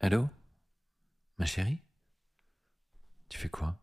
Allô? Ma chérie? Tu fais quoi?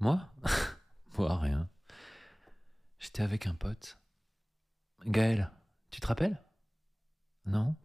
Moi? Moi, rien. J'étais avec un pote. Gaël, tu te rappelles? Non?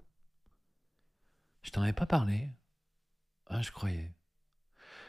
Je t'en avais pas parlé Ah, je croyais.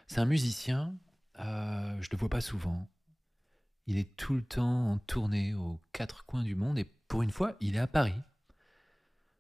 C'est un musicien, euh, je le vois pas souvent. Il est tout le temps en tournée aux quatre coins du monde et pour une fois, il est à Paris.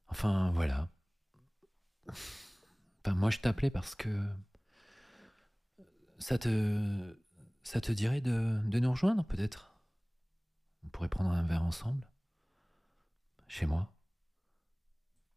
Enfin, voilà. Enfin, moi, je t'appelais parce que. Ça te. Ça te dirait de, nous rejoindre, peut-être? On pourrait prendre un verre ensemble? Chez moi?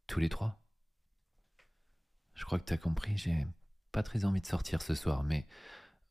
Tous les trois? Je crois que t'as compris, j'ai pas très envie de sortir ce soir, mais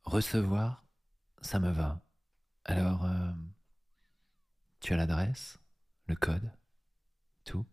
recevoir, ça me va. Alors, euh, tu as l'adresse, le code, tout?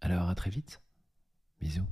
Alors, à très vite. Bisous.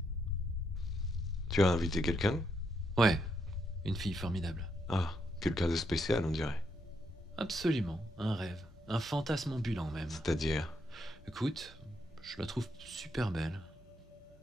Tu as invité quelqu'un? Ouais, une fille formidable. Ah, quelqu'un de spécial, on dirait. Absolument, un rêve, un fantasme ambulant même. C'est-à-dire? Écoute, je la trouve super belle.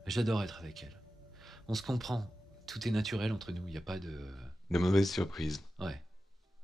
J'adore être avec elle. On se comprend, tout est naturel entre nous, il n'y a pas de... De mauvaises surprises. Ouais,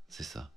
c'est ça.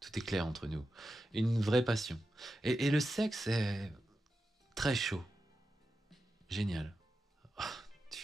Tout est clair entre nous. Une vraie passion. Et, et le sexe est très chaud. Génial.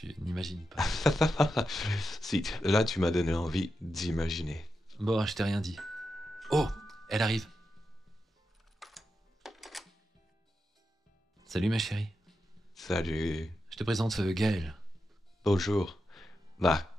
Tu n'imagines pas. si, là tu m'as donné envie d'imaginer. Bon, je t'ai rien dit. Oh, elle arrive. Salut ma chérie. Salut. Je te présente euh, Gaël. Bonjour. Bah,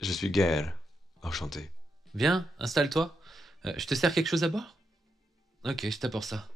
je suis Gaël. Enchanté. Viens, installe-toi. Euh, je te sers quelque chose à boire? Ok, je t'apporte ça.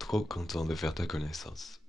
Trop content de faire ta connaissance.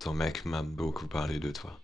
Ton mec m'a beaucoup parlé de toi.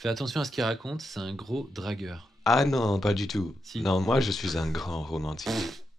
Fais attention à ce qu'il raconte, c'est un gros dragueur. Ah non, pas du tout. Si. Non, moi je suis un grand romantique.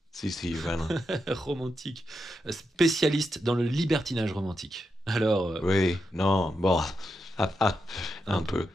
si, si, vraiment. romantique. Euh, Spécialiste dans le libertinage romantique. Alors, euh, Oui, non, bon. Ah, ah, un, Un peu.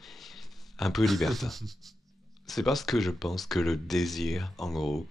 Un peu libertin. C'est parce que je pense que le désir, en gros,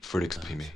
faut l'exprimer.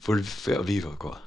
Faut le faire vivre, quoi.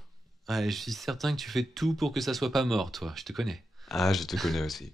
ouais, je suis certain que tu fais tout pour que ça soit pas mort, toi. Je te connais. Ah, je te connais aussi.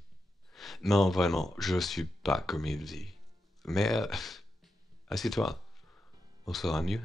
Non, vraiment, je suis pas comme il dit. Mais, euh, assieds-toi. On sera mieux.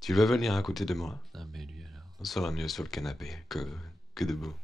Tu veux venir à côté de moi? Ah, mais lui alors. On sera mieux sur le canapé que, que debout.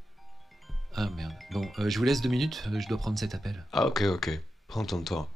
Ah merde. Bon, euh, je vous laisse deux minutes, euh, je dois prendre cet appel. Ah, ok, ok. Prends ton temps.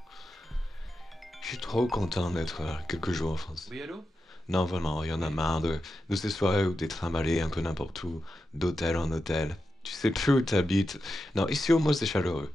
Je suis trop content d'être quelques jours en France. Oui, allô? Non, vraiment, il y en a marre de, de ces soirées où t'es trimballé un peu n'importe où, d'hôtel en hôtel. Tu sais plus où t'habites. Non, ici au moins c'est chaleureux.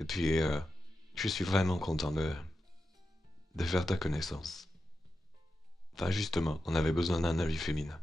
Et puis, euh, je suis vraiment content de, faire ta connaissance. Enfin, justement, on avait besoin d'un avis féminin.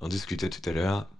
On discutait tout à l'heure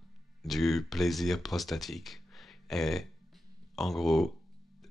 du plaisir prostatique. Et, en gros,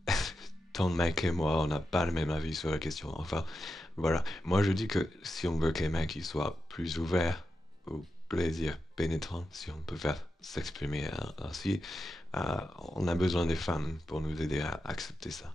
ton mec et moi, on n'a pas le même avis sur la question. Enfin, voilà. Moi, je dis que si on veut qu'un mec il soit plus ouvert au plaisir pénétrant, si on peut faire s'exprimer hein, ainsi, euh, on a besoin des femmes pour nous aider à accepter ça.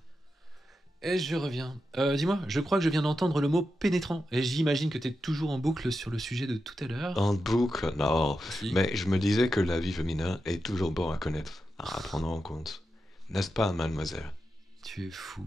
Et je reviens. Euh, dis-moi, je crois que je viens d'entendre le mot pénétrant, et j'imagine que t'es toujours en boucle sur le sujet de tout à l'heure. En boucle, non. Si. Mais je me disais que la vie féminin est toujours bon à connaître, à prendre en compte. N'est-ce pas, mademoiselle? Tu es fou.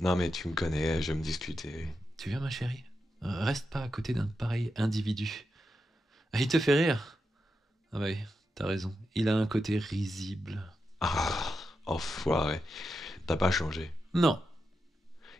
Non, mais tu me connais, j'aime discuter. Tu viens, ma chérie Euh, Reste pas à côté d'un pareil individu. Ah, il te fait rire Ah bah oui, t'as raison. Il a un côté risible. Ah, enfoiré. T'as pas changé. Non,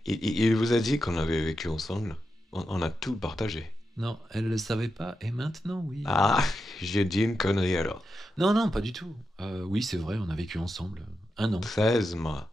Il, il- vous a dit qu'on avait vécu ensemble on, on a tout partagé. non, elle le savait pas, et maintenant, oui. Ah, j'ai dit une connerie alors. Non, non, pas du tout. Euh, oui, c'est vrai, on a vécu ensemble un an. 13 mois.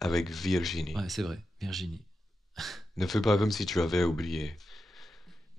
Avec Virginie. Ouais, c'est vrai, Virginie. Ne fais pas comme si tu avais oublié.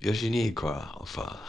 Virginie, quoi. Enfin,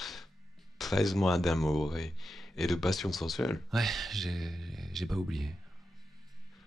13 mois d'amour et, et de passion sensuelle. Ouais, j'ai pas oublié.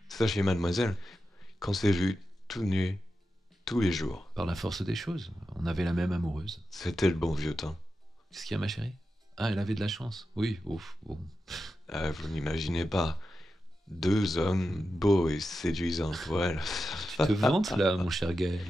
Sachez, mademoiselle, qu'on s'est vu tout nu, tous les jours. Par la force des choses, on avait la même amoureuse. C'était le bon vieux temps. Qu'est-ce qu'il y a, ma chérie? Ah, elle avait de la chance. Oui, ouf, bon. Euh, vous n'imaginez pas. Deux hommes beaux et séduisants pour elle. Tu te vantes, là, mon cher Gaël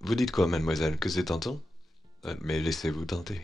Vous dites quoi, mademoiselle? Que c'est tentant? Euh, Mais laissez-vous tenter.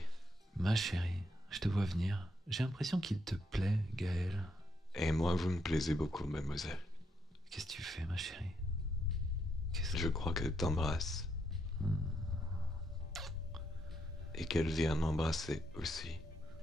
Ma chérie, je te vois venir. J'ai l'impression qu'il te plaît, Gaël. Et moi, vous me plaisez beaucoup, mademoiselle. Qu'est-ce que tu fais, ma chérie? Qu'est-ce Je crois qu'elle t'embrasse. Hmm. Et qu'elle vient m'embrasser aussi.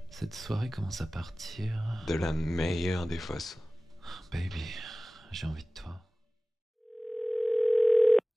Cette soirée commence à partir. De la meilleure des façons. Baby, j'ai envie de toi.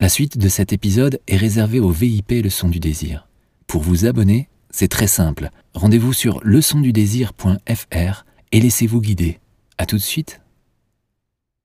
La suite de cet épisode est réservée au VIP Le Son du Désir. Pour vous abonner, c'est très simple. Rendez-vous sur leçondudésir.fr et laissez-vous guider. À tout de suite